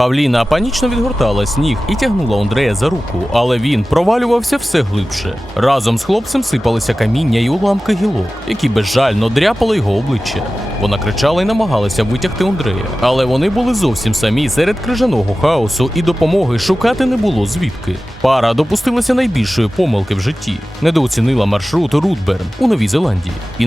Павліна панічно відгортала сніг і тягнула Андрея за руку, але він провалювався все глибше. Разом з хлопцем сипалися каміння і уламки гілок, які безжально дряпали його обличчя. Вона кричала і намагалася витягти Андрея, але вони були зовсім самі серед крижаного хаосу, і допомоги шукати не було звідки. Пара допустилася найбільшої помилки в житті, недооцінила маршрут Рудберн у Новій Зеландії, і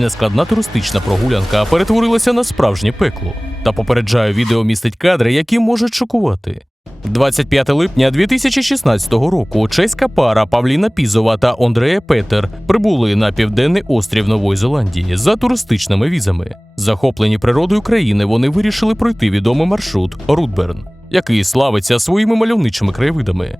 нескладна туристична прогулянка перетворилася на справжнє пекло. Та попереджаю, відео містить кадри, які можуть шокувати. 25 липня 2016 року чеська пара Павліна Пізова та Андрея Петер прибули на південний острів Нової Зеландії за туристичними візами. Захоплені природою країни, вони вирішили пройти відомий маршрут Рудберн, який славиться своїми мальовничими краєвидами.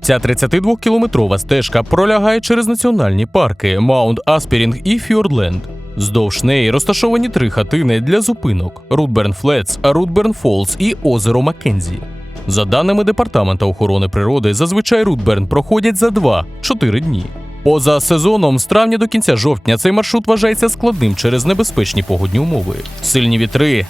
Ця 32-кілометрова стежка пролягає через національні парки Маунт Аспірінг і Фьордленд. Здовж неї розташовані три хатини для зупинок: Рудберн Флетс, Рудберн Фолз і озеро Маккензі. За даними Департамента охорони природи, зазвичай Рудберн проходять за 2-4 дні. Поза сезоном з травня до кінця жовтня цей маршрут вважається складним через небезпечні погодні умови. Сильні вітри,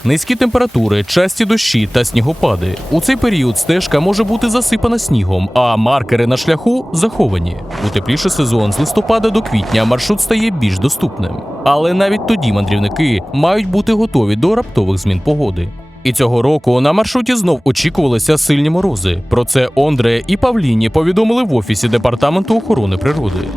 низькі температури, часті дощі та снігопади. У цей період стежка може бути засипана снігом, а маркери на шляху заховані. У тепліший сезон з листопада до квітня маршрут стає більш доступним. Але навіть тоді мандрівники мають бути готові до раптових змін погоди. І цього року на маршруті знов очікувалися сильні морози. Про це Ондре і Павліні повідомили в офісі департаменту охорони природи.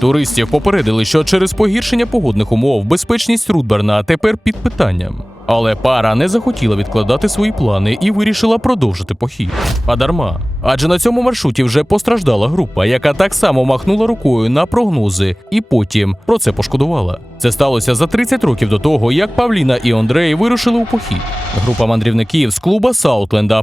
Туристів попередили, що через погіршення погодних умов безпечність Рудберна тепер під питанням. Але пара не захотіла відкладати свої плани і вирішила продовжити похід. А дарма. Адже на цьому маршруті вже постраждала група, яка так само махнула рукою на прогнози і потім про це пошкодувала. Це сталося за 30 років до того, як Павліна і Андрей вирушили у похід. Група мандрівників з клуба Саутленда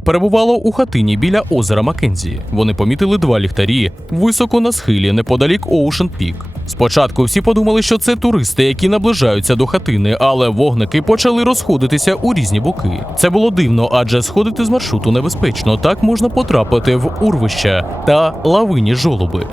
перебувала у хатині біля озера Маккензі. Вони помітили два ліхтарі високо на схилі неподалік Оушен Пік. Спочатку всі подумали, що це туристи, які наближаються до хатини, але вогники почали розходитися у різні боки. Це було дивно, адже сходити з маршруту небезпечно. Так можна потрапити в урвища та лавині жолоби.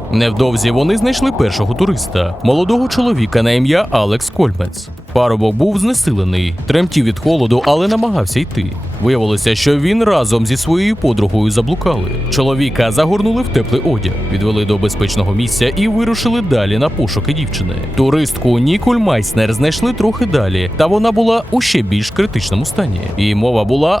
Невдовзі вони знайшли першого туриста, молодого чоловіка на ім'я Алекс Кольмец. Парубок був знесилений, тремтів від холоду, але намагався йти. Виявилося, що він разом зі своєю подругою заблукали. Чоловіка загорнули в теплий одяг, відвели до безпечного місця і вирушили далі на пошуки дівчини. Туристку Ніколь Майснер знайшли трохи далі, та вона була у ще більш критичному стані. Її мова була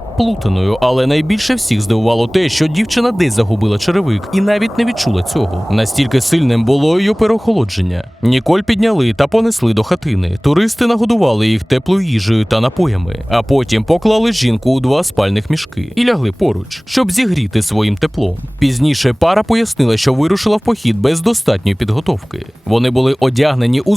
плутаною, але найбільше всіх здивувало те, що дівчина десь загубила черевик і навіть не відчула цього. Настільки сильним було її переохолодження. Ніколь підняли та понесли до хатини. Туристи нагодували їх теплою їжею та напоями, а потім поклали жінку у два спальних мішки і лягли поруч, щоб зігріти своїм теплом. Пізніше пара пояснила, що вирушила в похід без достатньої підготовки. Вони були одягнені у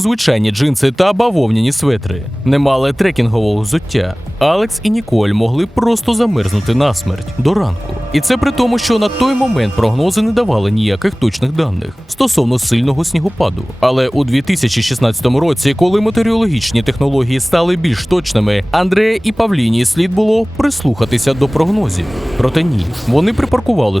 звичайні джинси та бавовняні светри, не мали трекінгового взуття. Алекс і Ніколь могли просто замерзнути насмерть до ранку. І це при тому, що на той момент прогнози не давали ніяких точних даних стосовно сильного снігопаду. Але у 2016 році, коли метеорологічні технології стали більш точними, Андрея і Павліні слід було прислухатися до прогнозів. Проте ні, вони припаркували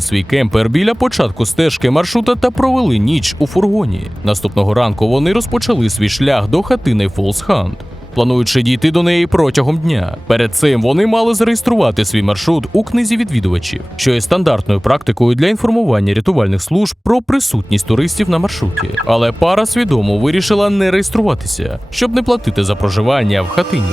свій кемпер біля початку стежки маршрута та провели ніч у фургоні. Наступного ранку вони розпочали свій шлях до хатини Фолсхант. Плануючи дійти до неї протягом дня. Перед цим вони мали зареєструвати свій маршрут у книзі відвідувачів, що є стандартною практикою для інформування рятувальних служб про присутність туристів на маршруті. Але пара свідомо вирішила не реєструватися, щоб не платити за проживання в хатині.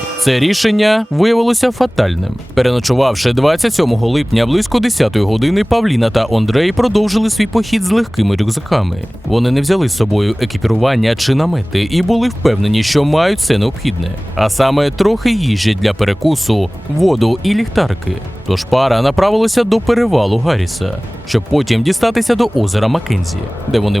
Це рішення виявилося фатальним. Переночувавши 27 липня близько 10 години, Павліна та Андрей продовжили свій похід з легкими рюкзаками. Вони не взяли з собою екіпірування чи намети і були впевнені, що мають все необхідне, а саме трохи їжі для перекусу, воду і ліхтарки. Тож пара направилася до перевалу Гарріса, щоб потім дістатися до озера Маккензі, де вони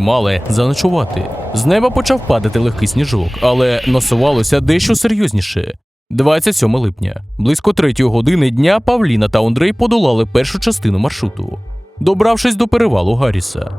мали заночувати. З неба почав падати легкий сніжок, але носувалося дещо серйозніше. 27 липня, близько 3 години дня Павліна та Андрей подолали першу частину маршруту, добравшись до перевалу Гарріса.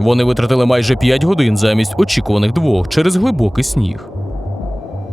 Вони витратили майже 5 годин замість очікуваних двох через глибокий сніг.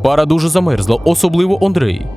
Пара дуже замерзла, особливо Андрей.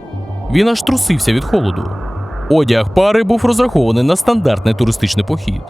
Він аж трусився від холоду. Одяг пари був розрахований на стандартний туристичний похід.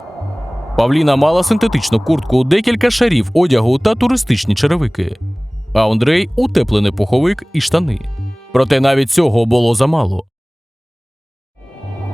Павліна мала синтетичну куртку, декілька шарів одягу та туристичні черевики, а Андрей утеплений пуховик і штани. Проте навіть цього було замало.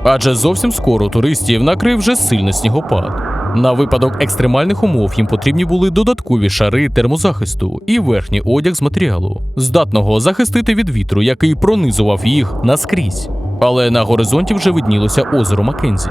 Адже зовсім скоро туристів накрив вже сильний снігопад. На випадок екстремальних умов їм потрібні були додаткові шари термозахисту і верхній одяг з матеріалу, здатного захистити від вітру, який пронизував їх наскрізь. Але на горизонті вже виднілося озеро Маккензі.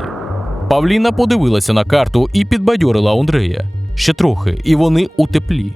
Павліна подивилася на карту і підбадьорила Ондрея. Ще трохи, і вони у теплі.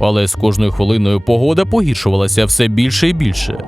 Але з кожною хвилиною погода погіршувалася все більше і більше.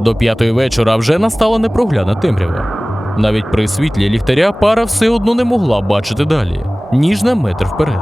До п'ятої вечора вже настала непрогляна темрява. Навіть при світлі ліхтаря пара все одно не могла бачити далі, ніж на метр вперед.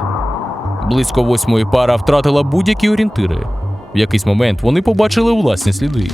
Близько восьмої пара втратила будь-які орієнтири. В якийсь момент вони побачили власні сліди,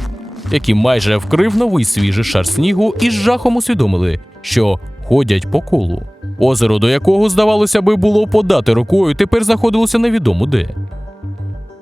які майже вкрив новий свіжий шар снігу і з жахом усвідомили, що ходять по колу. Озеро, до якого, здавалося би, було подати рукою, тепер знаходилося невідомо де.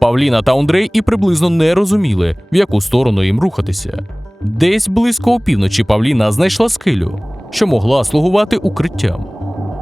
Павліна та Андрей і приблизно не розуміли, в яку сторону їм рухатися. Десь близько опівночі Павліна знайшла скелю, що могла слугувати укриттям.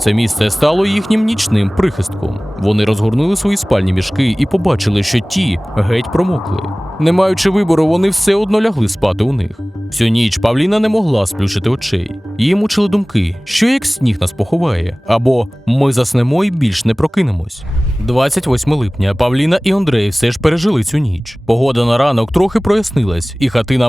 Це місце стало їхнім нічним прихистком. Вони розгорнули свої спальні мішки і побачили, що ті геть промокли. Не маючи вибору, вони все одно лягли спати у них. Всю ніч Павліна не могла сплющити очей. Її мучили думки, що як сніг нас поховає, або ми заснемо і більш не прокинемось. 28 липня Павліна і Андрей все ж пережили цю ніч. Погода на ранок трохи прояснилась, і хатина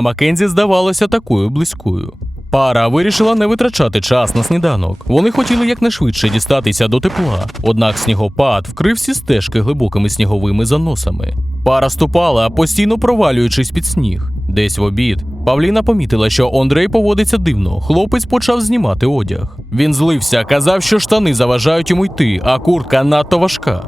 Маккензі здавалася такою близькою. Пара вирішила не витрачати час на сніданок. Вони хотіли якнайшвидше дістатися до тепла. Однак снігопад вкрив всі стежки глибокими сніговими заносами. Пара ступала, постійно провалюючись під сніг. Десь в обід Павліна помітила, що Андрей поводиться дивно. Хлопець почав знімати одяг. Він злився, казав, що штани заважають йому йти, а куртка надто важка.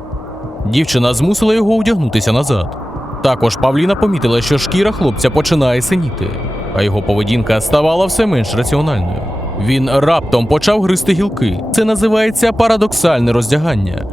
Дівчина змусила його одягнутися назад. Також Павліна помітила, що шкіра хлопця починає синіти, а його поведінка ставала все менш раціональною. Він раптом почав гризти гілки. Це називається парадоксальне роздягання.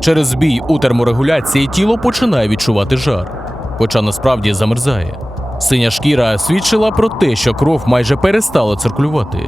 Через збій у терморегуляції тіло починає відчувати жар, хоча насправді замерзає. Синя шкіра свідчила про те, що кров майже перестала циркулювати.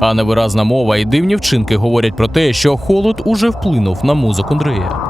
А невиразна мова і дивні вчинки говорять про те, що холод уже вплинув на мозок Андрея.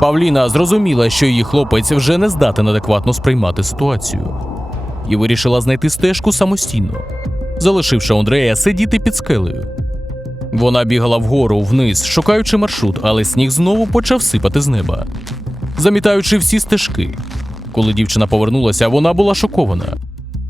Павліна зрозуміла, що її хлопець вже не здатен адекватно сприймати ситуацію, і вирішила знайти стежку самостійно, залишивши Андрея сидіти під скелею. Вона бігала вгору вниз, шукаючи маршрут, але сніг знову почав сипати з неба, замітаючи всі стежки. Коли дівчина повернулася, вона була шокована.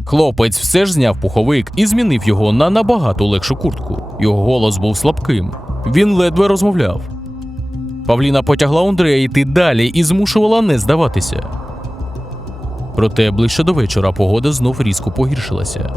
Хлопець все ж зняв пуховик і змінив його на набагато легшу куртку. Його голос був слабким. Він ледве розмовляв. Павліна потягла Андрея йти далі і змушувала не здаватися. Проте ближче до вечора погода знов різко погіршилася.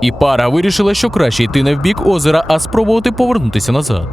І пара вирішила, що краще йти не в бік озера, а спробувати повернутися назад.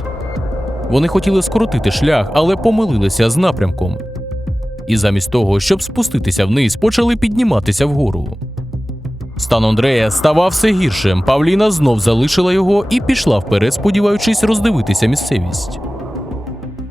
Вони хотіли скоротити шлях, але помилилися з напрямком. І замість того, щоб спуститися вниз, почали підніматися вгору. Стан Андрея ставав все гіршим. Павліна знов залишила його і пішла вперед, сподіваючись роздивитися місцевість.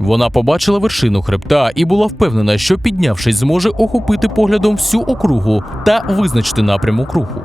Вона побачила вершину хребта і була впевнена, що піднявшись, зможе охопити поглядом всю округу та визначити напрямок руху.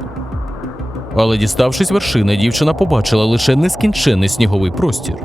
Але діставшись вершини, дівчина побачила лише нескінченний сніговий простір.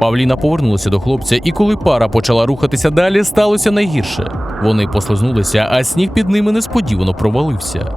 Павліна повернулася до хлопця, і коли пара почала рухатися далі, сталося найгірше. Вони послизнулися, а сніг під ними несподівано провалився.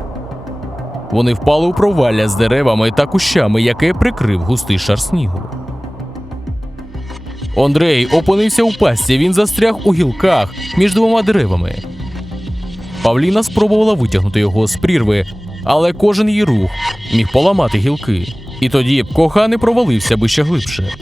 Вони впали у провалля з деревами та кущами, яке прикрив густий шар снігу. Андрей опинився у пастці, він застряг у гілках між двома деревами. Павліна спробувала витягнути його з прірви, але кожен її рух міг поламати гілки. І тоді коханий провалився би ще глибше.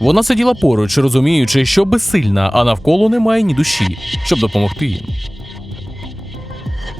Вона сиділа поруч, розуміючи, що безсильна, а навколо немає ні душі, щоб допомогти їм.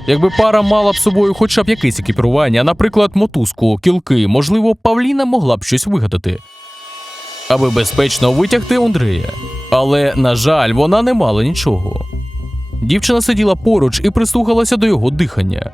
Якби пара мала б собою хоча б якесь екіпірування, наприклад, мотузку, кілки, можливо, Павліна могла б щось вигадати, аби безпечно витягти Андрея. Але, на жаль, вона не мала нічого. Дівчина сиділа поруч і прислухалася до його дихання.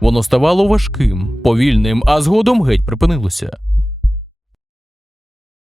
Воно ставало важким, повільним, а згодом геть припинилося.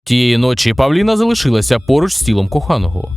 Тієї ночі Павліна залишилася поруч з тілом коханого.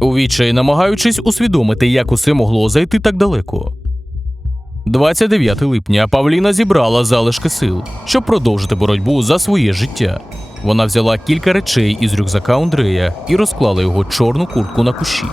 У відчаї намагаючись усвідомити, як усе могло зайти так далеко. 29 липня Павліна зібрала залишки сил, щоб продовжити боротьбу за своє життя. Вона взяла кілька речей із рюкзака Андрея і розклала його чорну куртку на кущі.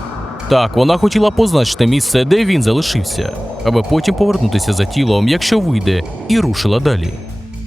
Так, вона хотіла позначити місце, де він залишився, аби потім повернутися за тілом, якщо вийде, і рушила далі.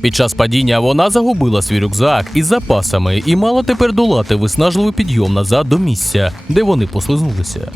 Під час падіння вона загубила свій рюкзак із запасами і мала тепер долати виснажливий підйом назад до місця, де вони послизнулися.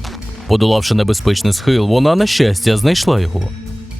Подолавши небезпечний схил, вона, на щастя, знайшла його.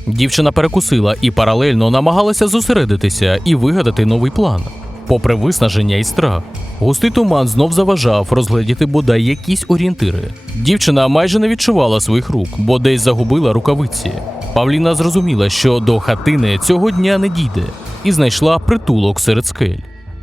Дівчина перекусила і паралельно намагалася зосередитися і вигадати новий план. Попри виснаження і страх, густий туман знов заважав розгледіти бодай якісь орієнтири. Дівчина майже не відчувала своїх рук, бо десь загубила рукавиці. Павліна зрозуміла, що до хатини цього дня не дійде, і знайшла притулок серед скель.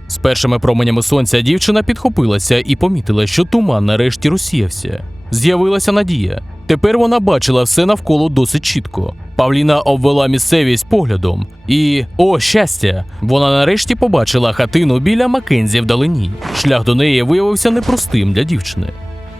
З першими променями сонця дівчина підхопилася і помітила, що туман нарешті розсіявся. З'явилася надія. Тепер вона бачила все навколо досить чітко. Павліна обвела місцевість поглядом, і о, щастя! Вона нарешті побачила хатину біля Маккензі вдалині. Шлях до неї виявився непростим для дівчини.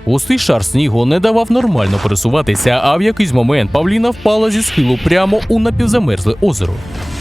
Густий шар снігу не давав нормально пересуватися, а в якийсь момент Павліна впала зі схилу прямо у напівзамерзле озеро.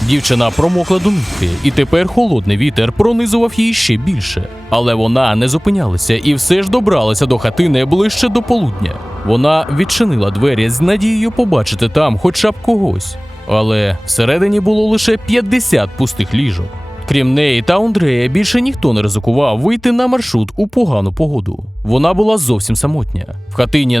Дівчина промокла до нитки, і тепер холодний вітер пронизував її ще більше. Але вона не зупинялася і все ж добралася до хатини ближче до полудня. Вона відчинила двері з надією побачити там хоча б когось. Але всередині було лише 50 пустих ліжок. Крім неї та Андрея, більше ніхто не ризикував вийти на маршрут у погану погоду. Вона була зовсім самотня. В хатині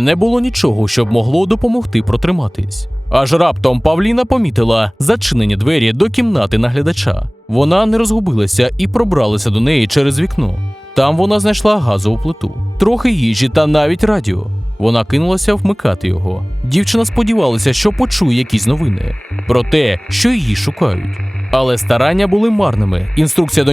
не було нічого, щоб могло допомогти протриматись. Аж раптом Павліна помітила зачинені двері до кімнати наглядача. Вона не розгубилася і пробралася до неї через вікно. Там вона знайшла газову плиту, трохи їжі та навіть радіо. Вона кинулася вмикати його. Дівчина сподівалася, що почує якісь новини про те, що її шукають. Але старання були марними. Інструкція до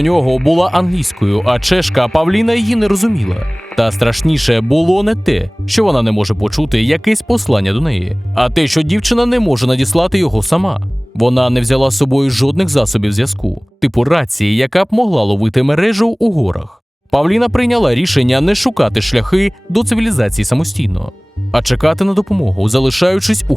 нього була англійською, а чешка Павліна її не розуміла. Та страшніше було не те, що вона не може почути якесь послання до неї, а те, що дівчина не може надіслати його сама. Вона не взяла з собою жодних засобів зв'язку, типу рації, яка б могла ловити мережу у горах. Павліна прийняла рішення не шукати шляхи до цивілізації самостійно, а чекати на допомогу, залишаючись у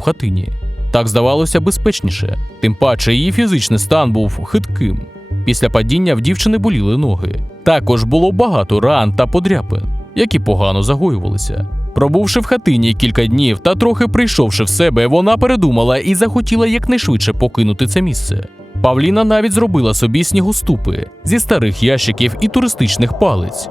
хатині. Так здавалося безпечніше, тим паче її фізичний стан був хитким. Після падіння в дівчини боліли ноги. Також було багато ран та подряпин, які погано загоювалися. Пробувши в хатині кілька днів та трохи прийшовши в себе, вона передумала і захотіла якнайшвидше покинути це місце. Павліна навіть зробила собі снігоступи зі старих ящиків і туристичних палиць.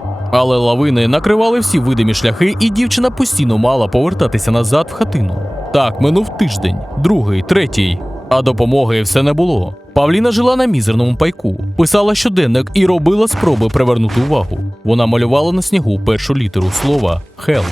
Але лавини накривали всі видимі шляхи, і дівчина постійно мала повертатися назад в хатину. Так минув тиждень, другий, третій, а допомоги все не було. Павліна жила на мізерному пайку, писала щоденник і робила спроби привернути увагу. Вона малювала на снігу першу літеру слова «Help».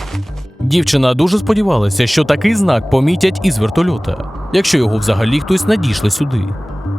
Дівчина дуже сподівалася, що такий знак помітять із вертольота, якщо його взагалі хтось надійшле сюди.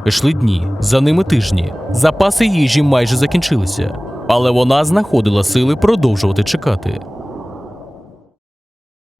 Йшли дні, за ними тижні. Запаси їжі майже закінчилися, але вона знаходила сили продовжувати чекати.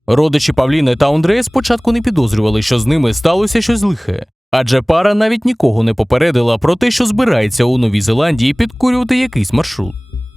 Родичі Павліни та Андрея спочатку не підозрювали, що з ними сталося щось лихе, адже пара навіть нікого не попередила про те, що збирається у Новій Зеландії підкурювати якийсь маршрут.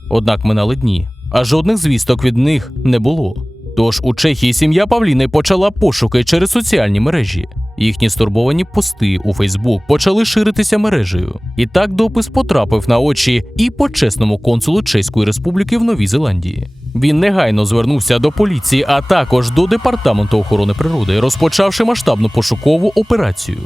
Однак минали дні, а жодних звісток від них не було. Тож у Чехії сім'я Павліни почала пошуки через соціальні мережі. Їхні стурбовані пости у Фейсбук почали ширитися мережею. І так допис потрапив на очі і почесному консулу Чеської Республіки в Новій Зеландії. Він негайно звернувся до поліції, а також до департаменту охорони природи, розпочавши масштабну пошукову операцію.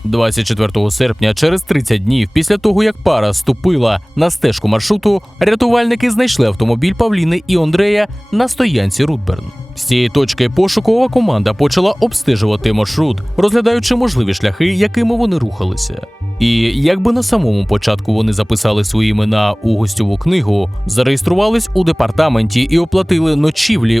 24 серпня, через 30 днів після того, як пара ступила на стежку маршруту, рятувальники знайшли автомобіль Павліни і Андрея на стоянці Рудберн. З цієї точки пошукова команда почала обстежувати маршрут, розглядаючи можливі шляхи, якими вони рухалися. І якби на самому початку вони записали свої імена у гостьову книгу, зареєструвались у департаменті і оплатили ночівлі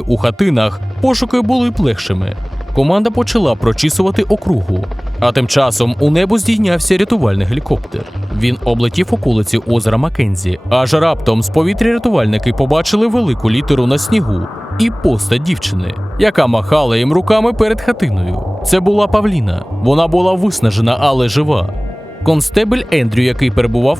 у хатинах, пошуки були б легшими. Команда почала прочісувати округу. А тим часом у небо здійнявся рятувальний гелікоптер. Він облетів околиці озера Маккензі, аж раптом з повітря рятувальники побачили велику літеру на снігу і постать дівчини, яка махала їм руками перед хатиною. Це була Павліна. Вона була виснажена, але жива. Констебель Ендрю, який перебував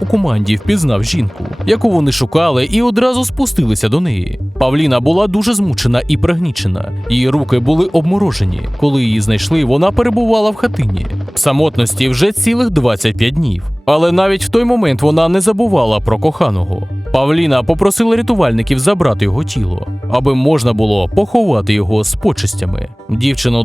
у команді, впізнав жінку, яку вони шукали, і одразу спустилися до неї. Павліна була дуже змучена і пригнічена. Її руки були обморожені. Коли її знайшли, вона перебувала в хатині. В самотності вже цілих 25 днів. Але навіть в той момент вона не забувала про коханого. Павліна попросила рятувальників забрати його тіло, аби можна було поховати його з почестями. Дівчину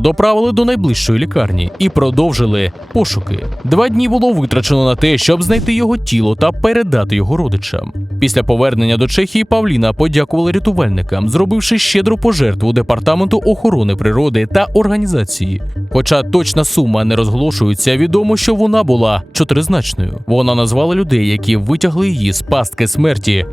доправили до найближчої лікарні і продовжили пошуки. Два дні було витрачено на те, щоб знайти його тіло та передати його родичам. Після повернення до Чехії Павліна подякувала рятувальникам, зробивши щедру пожертву департаменту охорони природи та організації. Хоча точна сума не розголошується, відомо, що вона була чотиризначною. Вона назвала людей, які витягли її з пастки смерті,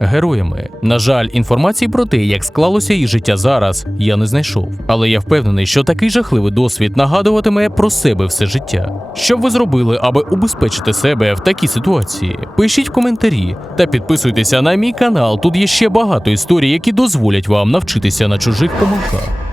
героями. На жаль, інформації про те, як склалося її життя зараз, я не знайшов. Але я впевнений, що такий жахливий досвід нагадуватиме про себе все життя. Що б ви зробили, аби убезпечити себе в такій ситуації? Пишіть в коментарі та підписуйтеся на мій канал. Тут є ще багато історій, які дозволять вам навчитися на чужих помилках.